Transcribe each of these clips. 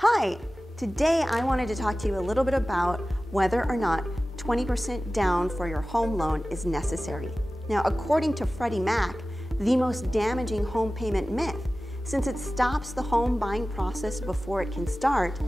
Hi, today I wanted to talk to you a little bit about whether or not 20% down for your home loan is necessary. Now, according to Freddie Mac, the most damaging home payment myth, since it stops the home buying process before it can start,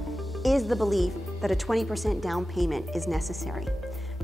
is the belief that a 20% down payment is necessary.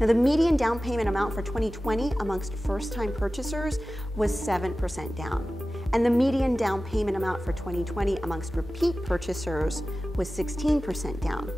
Now, the median down payment amount for 2020 amongst first-time purchasers was 7% down. And the median down payment amount for 2020 amongst repeat purchasers was 16% down.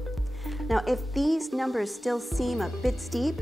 Now, if these numbers still seem a bit steep,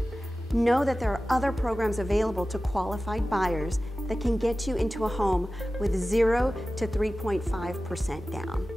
know that there are other programs available to qualified buyers that can get you into a home with 0 to 3.5% down.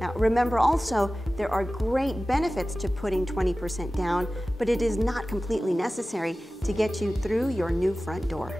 Now, remember also, there are great benefits to putting 20% down, but it is not completely necessary to get you through your new front door.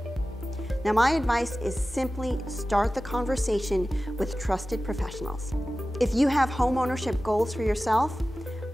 Now, my advice is simply start the conversation with trusted professionals. If you have home ownership goals for yourself,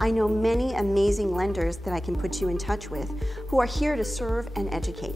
I know many amazing lenders that I can put you in touch with who are here to serve and educate.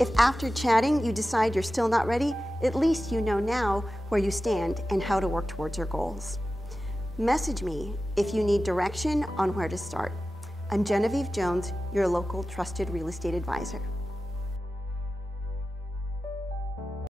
If after chatting you decide you're still not ready, at least you know now where you stand and how to work towards your goals. Message me if you need direction on where to start. I'm Genevieve Jones, your local trusted real estate advisor.